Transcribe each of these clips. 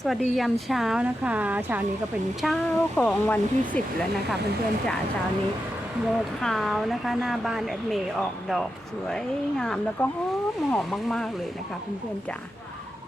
สวัสดียามเช้านะคะเช้านี้ก็เป็นเช้าของวันที่ 10 แล้วนะคะเพื่อนๆจ๋าเช้านี้โมกขาวนะคะ หน้าบ้านแอดเมย์ออกดอกสวยงามแล้วก็หอมหอมมากๆเลยนะคะ เพื่อนๆจ๋า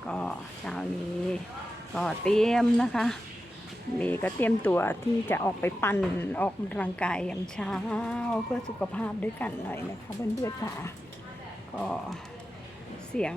ก็เช้านี้ก็เตรียมนะคะเมย์ก็เตรียมตัวที่จะออกไปปั่นออกกำลังกายยามเช้าเพื่อสุขภาพด้วยกันหน่อยนะคะเพื่อนๆจ๋าก็เสียง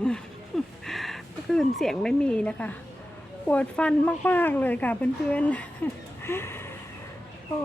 เมื่อคืนเสียงไม่มีนะคะ ปวดฟันมาก ๆ เลยค่ะเพื่อนๆ โอ้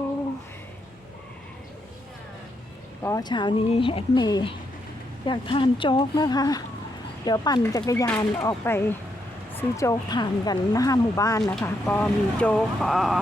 ก็เช้านี้แอดเมย์อยากทานโจ๊กนะคะ เดี๋ยวปั่นจักรยานออกไปซื้อโจ๊กทานกันหน้าหมู่บ้านนะคะ ก็มีโจ๊กเออ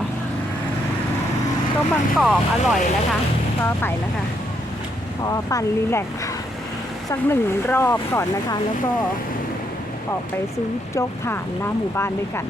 โจ๊กบางกอกอร่อยนะคะ ก็ไปนะคะพอปั่นรีแลกซ์สักหนึ่งรอบก่อนนะคะ แล้วก็ ออกไปซื้อโจ๊กถ่านหน้าหมู่บ้านด้วยกัน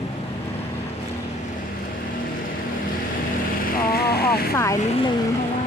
ก็ออกสายนิดนึงเพราะว่า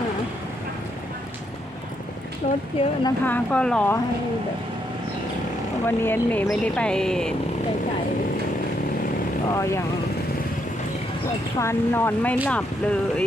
รถเยอะนะคะก็รอให้แบบวันนี้เมย์ไม่ได้ไปไกลก็ยังปวดฟันนอนไม่หลับเลย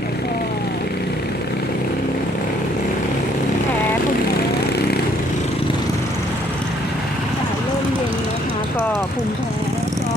แล้วก็แผลคุณแม่ อากาศเริ่มเย็นนะคะ ภูมิแพ้ก็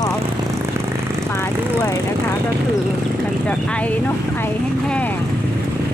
มาด้วยนะคะ ก็คือมันจะไอเนาะไอแห้ง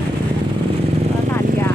ๆก็ทานยา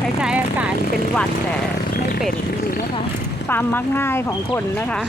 คล้ายๆอาการเป็นหวัดแต่ไม่เป็นอยู่นะคะความมักง่ายของคนนะคะ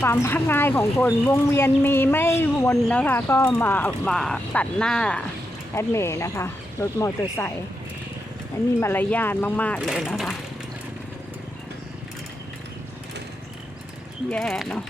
ความมักง่ายของคนวงเวียนมีไม่วนนะคะ ก็มามาตัดหน้าแอดเมย์นะคะ รถมอเตอร์ไซค์ อันนี้มารยาทมาก ๆ เลยนะคะ แย่เนาะ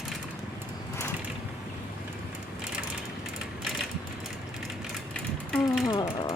ออ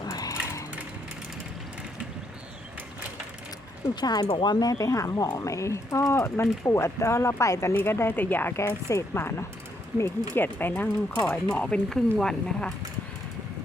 ลูกชายบอกว่าแม่ไปหาหมอไหม ก็มันปวดแล้วเราไปตอนนี้ก็ได้แต่ยาแก้เสพมาเนาะเมย์ขี้เกียจไปนั่งคอยหมอเป็นครึ่งวันนะคะ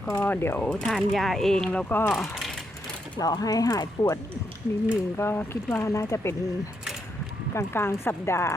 ก็เดี๋ยวทานยาเองแล้วก็ รอให้หายปวดนิดนึงก็คิดว่าน่าจะเป็นกลางกลางๆสัปดาห์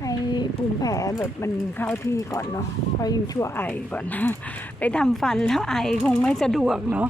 ให้ภูมิแพ้แบบมันเข้าที่ก่อนเนาะค่อยชั่วไอก่อน ไปทำฟันแล้วไอคงไม่สะดวกเนาะ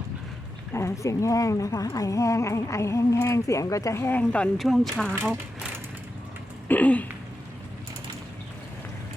เสียงแห้งนะคะ ไอแห้งไอไอแห้งๆเสียงก็จะแห้งตอนช่วงเช้า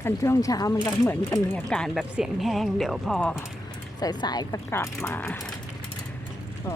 กันช่วงเช้ามันก็เหมือนกับมีอาการแบบเสียงแห้ง เดี๋ยวพอสายๆก็กลับมาก็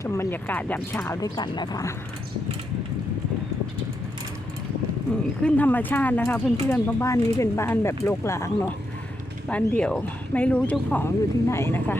ชมบรรยากาศยามเช้าด้วยกันนะคะนี่ขึ้นธรรมชาตินะคะเพื่อนๆเพราะบ้านนี้เป็นบ้านแบบโลกล้างเนาะบ้านเดี่ยวไม่รู้เจ้าของอยู่ที่ไหนนะคะ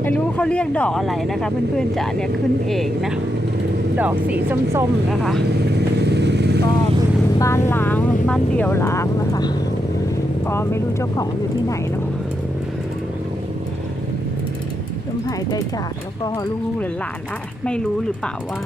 ไม่รู้เขาเรียกดอกอะไรนะคะ เพื่อนๆจ๋าเนี่ยขึ้นเองนะ ดอกสีส้มๆนะคะ ก็เป็นบ้านล้างบ้านเดี่ยวล้างนะคะ ก็ไม่รู้เจ้าของอยู่ที่ไหนเนาะลมหายใจจากแล้วก็ลูกหลานอะไม่รู้หรือเปล่าว่า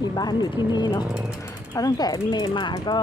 มีบ้านอยู่ที่นี่เนาะเพราะตั้งแต่เมย์มาก็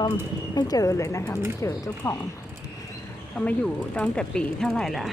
ไม่เจอเลยนะคะ ไม่เจอเจ้าของ ก็มาอยู่ตั้งแต่ปีเท่าไหร่ละ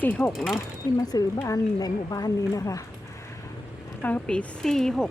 สี่หกเนาะที่มาซื้อบ้านในหมู่บ้านนี้นะคะตั้งแต่ปีสี่หก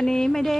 วันนี้ไม่ได้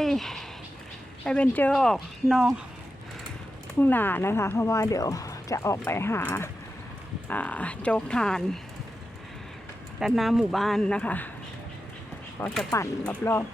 ไปเป็นเจอออกนอกทุ่งนานะคะ เพราะว่าเดี๋ยวจะออกไปหาโจ๊กทานด้านหน้าหมู่บ้านนะคะ ก็จะปั่นรอบ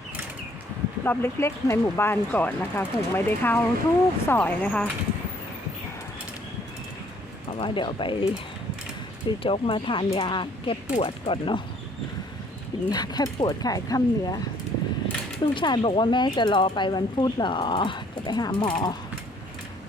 ๆรอบเล็กๆ ในหมู่บ้านก่อนนะคะคงไม่ได้เข้าทุกซอยนะคะ เพราะว่าเดี๋ยวไปซื้อโจ๊กมาทานยาแก้ปวดก่อนเนาะแก้ปวดคลายข้ามเนื้อ ลูกชายบอกว่าแม่จะรอไปวันพุธเหรอ จะไปหาหมอ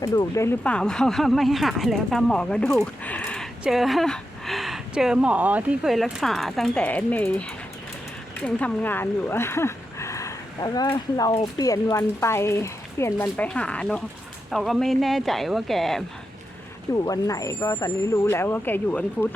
กระดูกได้หรือเปล่าเพราะว่าไม่หายแล้วค่ะหมอกระดูก เจอ เจอหมอที่เคยรักษาตั้งแต่เมย์ยังทำงานอยู่แล้วก็เราเปลี่ยนวันไป เปลี่ยนวันไปหาเนาะเราก็ไม่แน่ใจว่าแกอยู่วันไหนก็ตอนนี้รู้แล้วว่าแกอยู่วันพุธ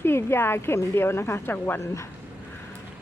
ฉีดยาเข็มเดียวนะคะ จากวัน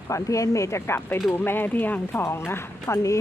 ก่อนที่เมย์จะกลับไปดูแม่ที่อ่างทองนะ ตอนนี้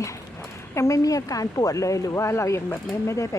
ยังไม่มีอาการปวดเลยหรือว่าเรายังแบบไม่ไม่ได้ไป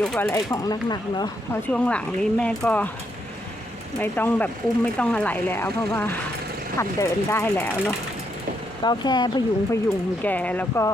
ยกอะไรของหนักๆเนาะเพราะช่วงหลังนี้แม่ก็ไม่ต้องแบบอุ้มไม่ต้องอะไรแล้ว เพราะว่าหัดเดินได้แล้วเนาะก็แค่พยุงพยุงแกแล้วก็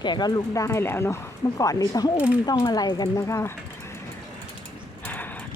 แกก็ลุกได้แล้วเนาะเมื่อก่อนนี้ต้องอุ้มต้องอะไรกันนะคะ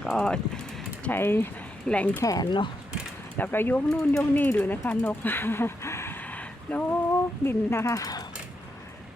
ก็ใช้แรงแขนเนาะ แล้วก็ยกนู่นยกนี่ดูนะคะนกนกบินนะคะ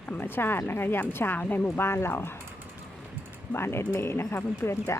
ธรรมชาตินะคะยามเช้าในหมู่บ้านเรา บ้านเอ็ดเมย์นะคะเพื่อนๆจ๋า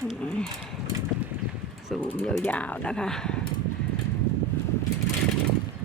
อืมสูมยาวๆนะคะ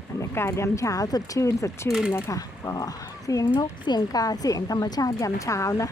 บรรยากาศยามเช้าสดชื่นสดชื่นนะคะ ก็เสียงนกเสียงกาเสียงธรรมชาติยามเช้านะ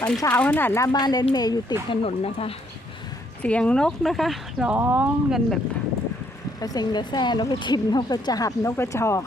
ตอนเช้าขนาดหน้าบ้านเอ็ดเมย์อยู่ติดถนนนะคะ เสียงนกนะคะ ร้องกันแบบกระเซ็งกระแซ่นกกระทิมนกกระจาบนกกระจอก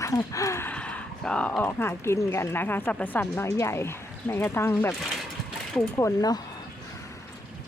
ก็ออกหากินกันนะคะสรรพสัตว์น้อยใหญ่แม้กระทั่งแบบผู้คนเนาะ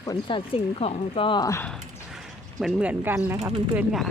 ผลสัตว์สิ่งของก็เหมือนเหมือนกันนะคะเพื่อนๆค่ะ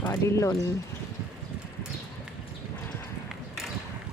ก็ดิ้นรน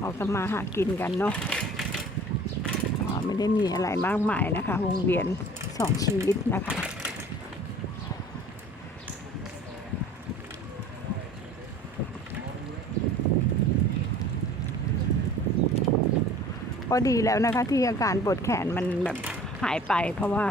ออกสมาหากินกันเนาะไม่ได้มีอะไรมากมายนะคะ วงเวียนสองชีวิตนะคะ ก็ดีแล้วนะคะ ที่อาการปวดแขนมันแบบหายไป เพราะว่า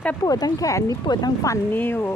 แต่ปวดทั้งแขนนี่ปวดทั้งฟันนี่โอ้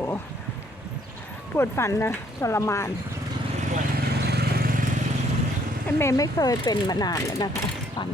ปวดฟันนะทรมานไอ้เมย์ไม่เคยเป็นมานานแล้วนะคะฟัน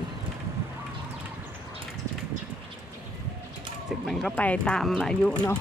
สึกมันก็ไปตามอายุเนาะ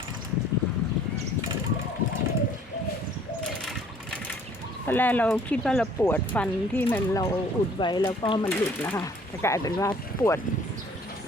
ตอนแรกเราคิดว่าเราปวดฟันที่มันเราอุดไว้แล้วก็มันหลุดนะคะแต่กลายเป็นว่าปวด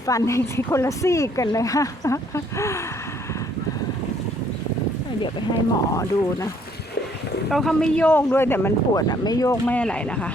ฟันที่คนละซี่กันนะคะเดี๋ยวไปให้หมอดูนะเราเขาไม่โยกด้วยแต่มันปวดอะไม่โยกไม่อะไรนะคะ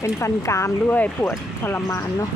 เป็นฟันกรามด้วยปวดทรมานเนาะ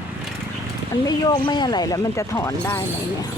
มันไม่โยกไม่อะไรแล้วมันจะถอนได้ไหมเนี่ย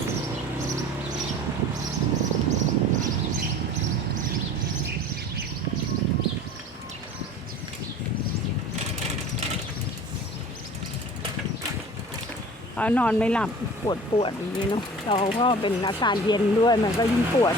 านอนไม่หลับปวดปวดอย่างนี้เนาะเราก็เป็นอากาศเย็นด้วยมันก็ยิ่งปวด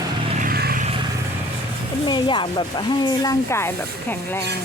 เมย์อยากแบบให้ร่างกายแบบแข็งแรง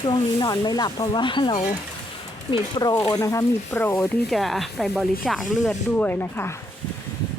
ช่วงนี้นอนไม่หลับเพราะว่าเรามีโปรนะคะ มีโปรที่จะไปบริจาคเลือดด้วยนะคะ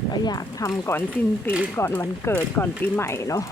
ก็อยากทำก่อนสิ้นปีก่อนวันเกิดก่อนปีใหม่เนาะ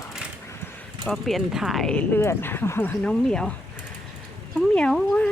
ก็เปลี่ยนถ่ายเลือดน้องเหมียว น้องเหมียวว้า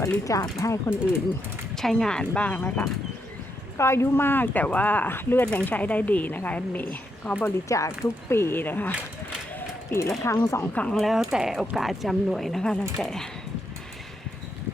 บริจาคให้คนอื่น ช้งานบ้างนะคะ ก็อายุมากแต่ว่าเลือดยังใช้ได้ดีนะคะมีก็บริจาคทุกปีนะคะ ปีละครั้งสองครั้งแล้วแต่โอกาสจำหน่วยนะคะแล้วแต่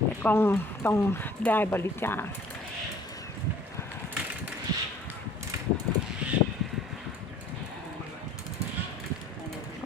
แต่ก็ต้องได้บริจาค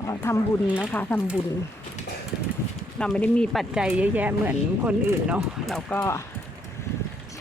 ก็ทำบุญนะคะทำบุญ เราไม่ได้มีปัจจัยเยอะแยะเหมือนคนอื่นเนาะเราก็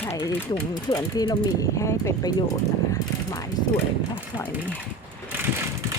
ใช้ถุงส่วนที่เรามีให้เป็นประโยชน์นะคะหมายสวยค่ะสอยนี้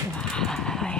ว้าย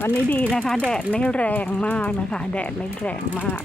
วันนี้ดีนะคะ แดดไม่แรงมากนะคะ แดดไม่แรงมาก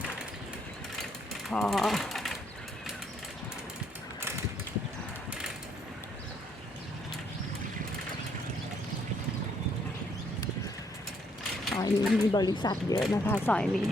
พอซอยนี้มีบริษัทเยอะนะคะซอยนี้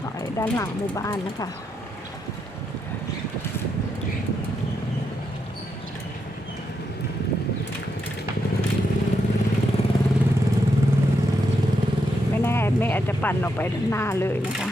ซอยด้านหลังหมู่บ้านนะคะ ไม่แน่ไม่อาจจะ ปั่นออกไปด้านหน้าเลยนะคะ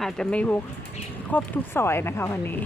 อาจจะไม่วกครบทุกซอยนะคะ วันนี้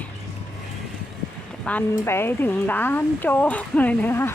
ปั่นไปถึงร้านโจ๊กเลยนะคะ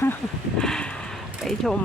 ไปชม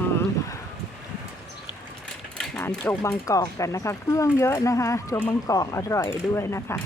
ร้านโจ๊กบางกอกกันนะคะ เครื่องเยอะนะคะ โจ๊กบางกอกอร่อยด้วยนะคะ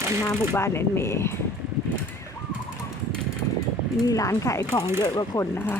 ด้านหน้าหมู่บ้านเอ็นเมย์มีร้านขายของเยอะกว่าคนนะคะ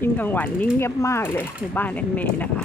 ยิ่งกลางวันยิ่งเงียบมากเลยหมู่บ้านเอ็นเมย์นะคะ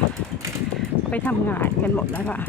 ไปทำงานกันหมดแล้วค่ะ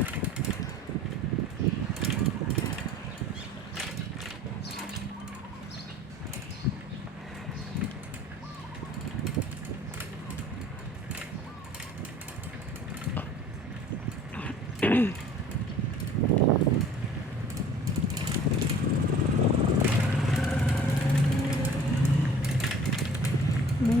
นี่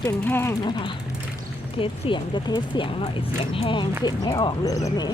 เสียงแห้งนะคะ เทสเสียงจะเทสเสียงหน่อยเสียงแห้งเสียงไม่ออกเลยวันนี้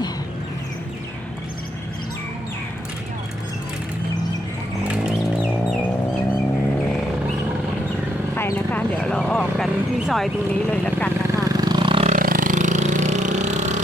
ไปนะคะ เดี๋ยวเราออกกันที่ซอยตรงนี้เลยแล้วกันนะคะ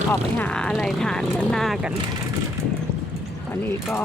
ออกไปหาอะไรทานด้านหน้ากันวันนี้ก็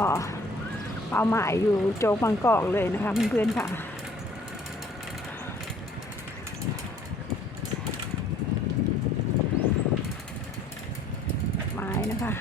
เป้าหมายอยู่โจ๊กบางกอกเลยนะคะเพื่อนๆค่ะ ไม้นะคะ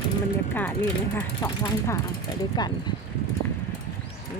เป็นบรรยาศนี่นะคะสองข้างทางไปด้วยกัน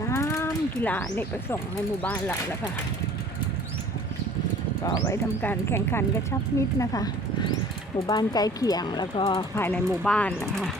น้ำกีฬาเด็กประสงค์ในหมู่บ้านเราแล้วค่ะก็ไว้ทำการแข่งขันกระชับมิตรนะคะ หมู่บ้านใกล้เคียงแล้วก็ภายในหมู่บ้านนะคะ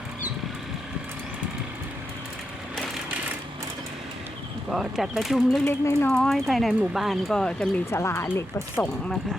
ก็จัดประชุมเล็กๆน้อยๆภายในหมู่บ้านก็จะมีศาลาเนกประสงค์นะคะ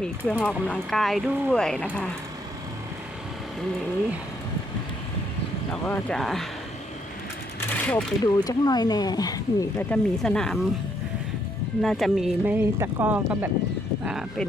มีเครื่องออกกำลังกายด้วยนะคะ นี้ เราก็จะโชว์ไปดูจักหน่อยแน่นี่ก็จะมีสนาม น่าจะมีไม่ตะก้อก็แบบอ่าเป็น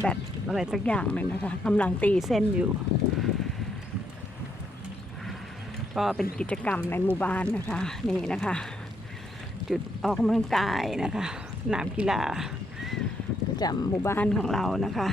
แบตอะไรสักอย่างหนึ่งนะคะกำลังตีเส้นอยู่ ก็เป็นกิจกรรมในหมู่บ้านนะคะ นี่นะคะ จุดออกกำลังกายนะคะสนามกีฬาประจำหมู่บ้านของเรานะคะ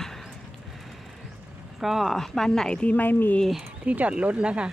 ก็บ้านไหนที่ไม่มีที่จอดรถนะคะ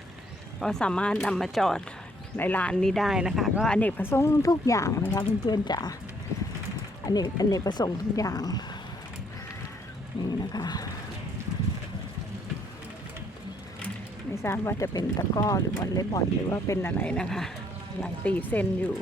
ก็สามารถนำมาจอดในลานนี้ได้นะคะ ก็อเนกประสงค์ทุกอย่างนะคะเพื่อนๆจ๋าอเนกอเนกประสงค์ทุกอย่างนี่นะคะไม่ทราบว่าจะเป็นตะก้อหรือวอลเลย์บอลหรือว่าเป็นอะไรนะคะหลายตีเส้นอยู่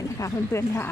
เลยนะคะเพื่อนๆค่ะ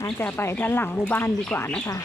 น่าจะไปด้านหลังหมู่บ้านดีกว่านะคะ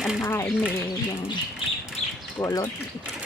ด้านหน้าเมย์ยังกลัวรถ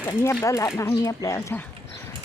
จะเงียบแล้วแหละนะเงียบแล้วค่ะ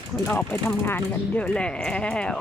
คนออกไปทำงานกันเยอะแล้ว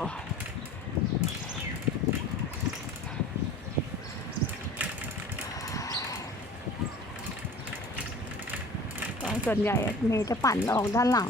ส่วนใหญ่เมย์จะปั่นออกด้านหลัง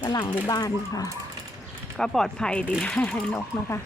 ด้านหลังหมู่บ้านนะคะ ก็ปลอดภัยดีนกนะคะ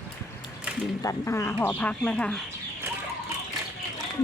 ดินตัดหน้าหอพักนะคะ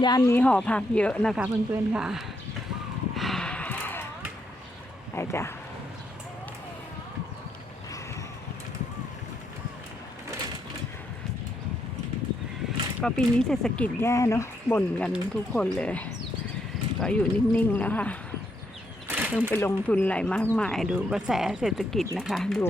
ย่านนี้หอพักเยอะนะคะเพื่อนๆค่ะไปจ้ะก็ปีนี้เศรษฐกิจแย่เนาะบ่นกันทุกคนเลย ก็อยู่นิ่งๆนะคะไม่ต้องไปลงทุนอะไรมากมายดูกระแสเศรษฐกิจนะคะ ดู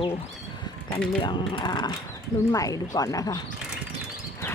การเมืองอรุ่นใหม่ดูก่อนนะคะ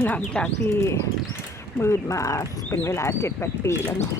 หลังจากที่มืดมาเป็นเวลาเจ็ดแปดปีแล้วเนาะ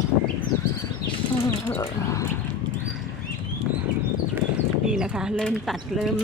นี่นะคะ เริ่มตัดเริ่ม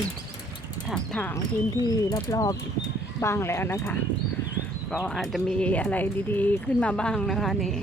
ถากถางพื้นที่รอบๆบ้างแล้วนะคะ ก็อาจจะมีอะไรดีๆ ขึ้นมาบ้างนะคะนี่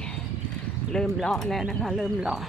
เริ่มเลาะแล้วนะคะ เริ่มเลาะ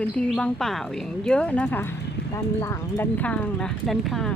พื้นที่ว่างเปล่าอย่างเยอะนะคะ ด้านหลังด้านข้างนะด้านข้าง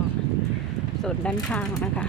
ส่วนด้านข้างนะคะ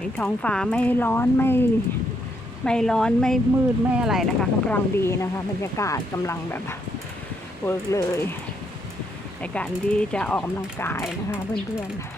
นี่ท้องฟ้าไม่ร้อนไม่ไม่ร้อนไม่มืดไม่อะไรนะคะกำลังดีนะคะบรรยากาศกำลังแบบเวิร์กเลย ในการที่จะออกกำลังกายนะคะเพื่อนๆ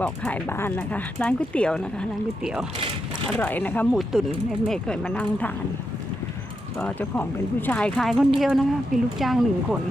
บอกขายบ้านนะคะ ร้านก๋วยเตี๋ยวนะคะ ร้านก๋วยเตี๋ยว อร่อยนะคะ หมูตุ๋นเมย์เคยมานั่งทาน ก็เจ้าของเป็นผู้ชายขายคนเดียวนะคะมีลูกจ้างหนึ่งคน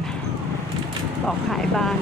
บอกขายบ้าน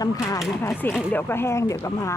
ลำคาญนะคะ เสียงเดี๋ยวก็แห้งเดี๋ยวก็มา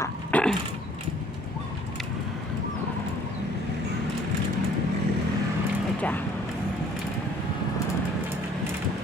ไปจ้ะ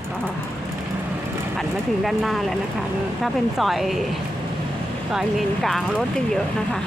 ก็ หัน มาถึงด้านหน้าแล้วนะคะ ถ้าเป็นซอยซอยเมนกลางรถจะเยอะนะคะ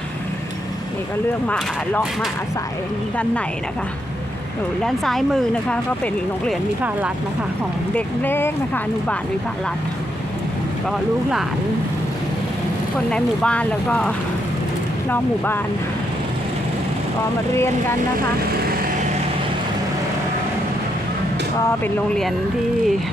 นี่ก็เลือกมาเลาะมาอาศัยด้านในนะคะอยู่ด้านซ้ายมือนะคะ ก็เป็นโรงเรียนวิภารัตน์นะคะ ของเด็กเล็กนะคะอนุบาลวิภารัตน์ก็ลูกหลาน คนในหมู่บ้านแล้วก็นอกหมู่บ้าน ก็มาเรียนกันนะคะ ก็เป็นโรงเรียนที่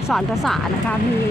สอนภาษานะคะมี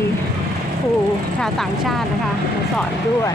ครูชาวต่างชาตินะคะมาสอนด้วย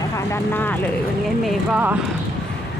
นะคะด้านหน้าเลย วันนี้เมย์ก็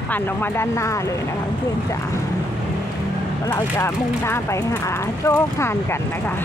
ปั่นออกมาด้านหน้าเลยนะคะเพื่อนจ๋าเราจะมุ่งหน้าไปหาโจ๊กทานกันนะคะ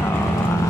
เอ่อ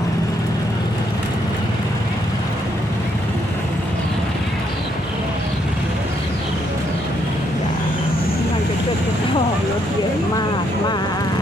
มันจะเกิดเป็นท่อ รถเยอะมากมา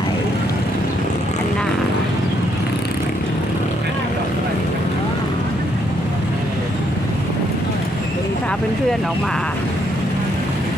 ยอันหนานี่พาเพื่อนๆออกมา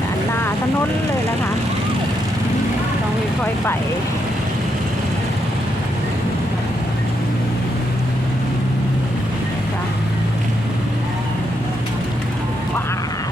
ด้านหน้าถนนเลยนะคะ ต้องค่อยๆไป จ้ะว้าว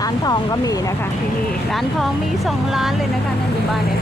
ร้านทอง ก็มีนะคะที่นี่ร้านทองมีสองร้านเลยนะคะในหมู่บ้านเนี้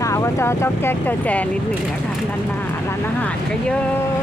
ข่าวก็จะเจ้าแจ๊กเจอแจนิดหนึ่งนะคะด้านหน้าร้านอาหารก็เยอะ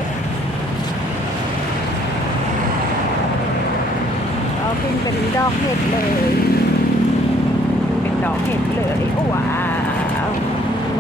เราขึ้นเป็นดอกเห็ดเลย เป็นดอกเห็ดเลยว้าว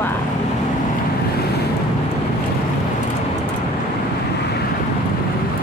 ว้าว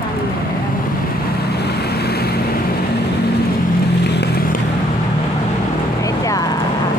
ตั้งแล้วไม่จ่าค่ะ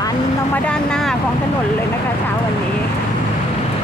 อันลงมาด้านหน้าของถนนเลยนะคะเช้าวันนี้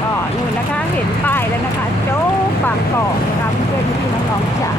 ก็นู่นนะคะเห็นป้ายแล้วนะคะ โจ๊กบางกอกนะคะเพื่อนพี่น้องๆจ๋า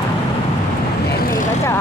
เดี๋ยวนี้ก็จะ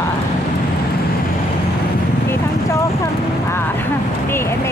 มีทั้งโจ๊กทั้งอ่า นี่ไอเ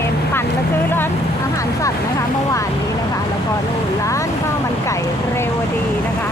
มาซื้อร้านอาหารสัตว์นะคะ เมื่อวานนี้นะคะ แล้วก็นู่นร้านข้าวมันไก่เรวดีนะคะ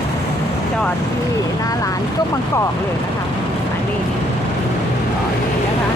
จอดที่หน้าร้านก็มังกอกเลยนะคะอันนี้ก็นี่นะคะ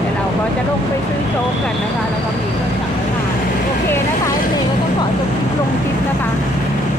เดี๋ยวเราก็จะลงไปซื้อโจ๊กกันนะคะ แล้วก็มีเครื่องสั่งอาหารโอเคนะคะเมย์ก็ต้องขอจบลงคลิปนะคะ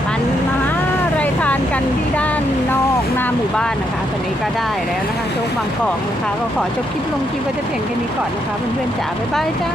ปันมาหาอะ ทานกันที่ด้านนอกหน้าหมู่บ้านนะคะ ตอนนี้ก็ได้แล้วนะคะโชคบางกอกนะคะ ก็ขอจบคลิปลงคลิปไว้แต่เพียงแค่นี้ก่อนนะคะ เพื่อนๆจ๋าบ๊ายบายจ้า